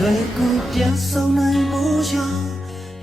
လွယ်ကူပြန်ဆုံးနိုင်မှုရာ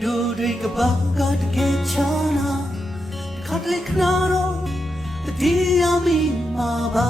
လူတွေကဘာကတကယ်ချာနာခတ်လက်ခနာတော့တတိယမိမှာပါ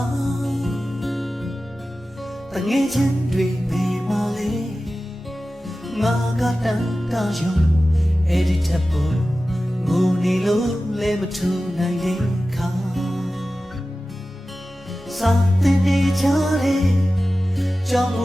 တငယ်ချင်းတွေပေမလေးငါကတန်တာယုံအဲ့ဒီထက်ပေါ်ငိုနေလို့လည်းမထူနိုင်တဲ့ခါစာတင်နေကြတယ်ကြောင့်ကိုပြန်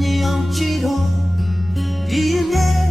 မြင်အောင်ကြည့်တော့ဒီနေ့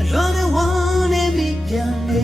အလွန်နဲ့ဝမ်းနဲ့မိပြန်လေ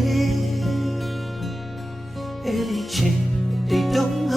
အဲ့ဒီချိန်တိတ်တုံးက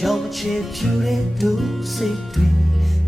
ရောက်မချေဖြူတဲ့ဒုစိတ်တွေ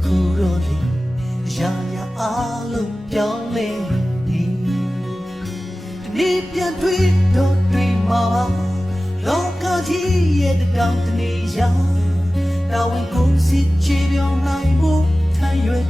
ခုတော့လေရာရာအားလုံးပြောင်းလဲဒီဒီပြန်တွေ့တော့တွေ့မှာပါလောကကြီးရဲ့တောင်တနေရာတာဝန်ကိုစစ်ချေပြောင်းနိုင်ဖို့ထ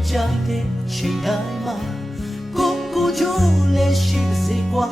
မ်းရွယ်ကြတဲ့အချိန်တိုင်းမှာကိုကိုချိုးလဲရှိစေကွာ